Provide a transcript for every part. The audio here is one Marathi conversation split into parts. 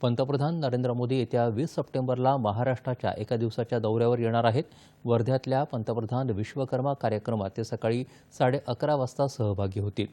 पंतप्रधान नरेंद्र मोदी येत्या वीस सप्टेंबरला महाराष्ट्राच्या एका दिवसाच्या दौऱ्यावर येणार आहेत. वर्ध्यातल्या पंतप्रधान विश्वकर्मा कार्यक्रमात ते सकाळी साडे अकरा वाजता सहभागी होतील.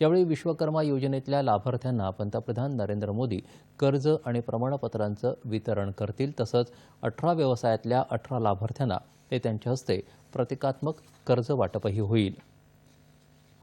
यावेळी विश्वकर्मा योजनेतल्या लाभार्थ्यांना पंतप्रधान नरेंद्र मोदी कर्ज आणि प्रमाणपत्रांचं वितरण करतील तसंच अठरा व्यवसायातल्या अठरा लाभार्थ्यांना ते त्यांच्या हस्ते प्रतिकात्मक कर्ज वाटपही होईल.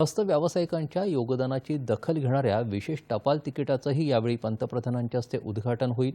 हस्त व्यावसायिकांच्या योगदानाची दखल घेणाऱ्या विशेष टपाल तिकिटाचंही यावेळी पंतप्रधानांच्या हस्ते उद्घाटन होईल.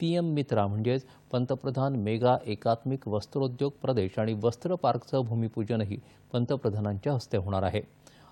पी एम मित्रा म्हणजेच पंतप्रधान मेगा एकात्मिक वस्त्रोद्योग प्रदेश आणि वस्त्र पार्कचं भूमिपूजनही पंतप्रधानांच्या हस्ते होणार आहे.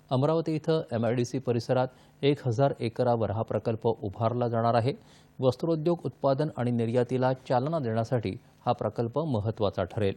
अमरावती इथं एम आय डी सी परिसरात एक हजार एकरावर हा प्रकल्प उभारला जाणार आहे. वस्त्रोद्योग उत्पादन आणि निर्यातीला चालना देण्यासाठी हा प्रकल्प महत्त्वाचा ठरेल.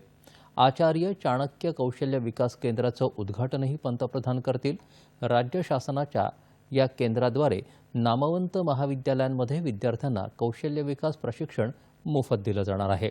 आचार्य चाणक्य कौशल्य विकास केंद्राचं उद्घाटनही पंतप्रधान करतील. राज्य शासनाच्या या केंद्राद्वारे नामवंत महाविद्यालयांमध्ये विद्यार्थ्यांना कौशल्य विकास प्रशिक्षण मोफत दिलं जाणार आहे.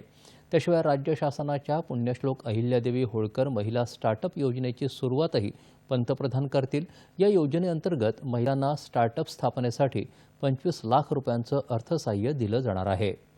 त्याशिवाय राज्य शासनाच्या पुण्यश्लोक अहिल्यादेवी होळकर महिला स्टार्टअप योजनेची सुरुवातही पंतप्रधान करतील. या योजनेअंतर्गत महिलांना स्टार्टअप स्थापनेसाठी पंचवीस लाख रुपयांचं अर्थसहाय्य दिलं जाणार आहे.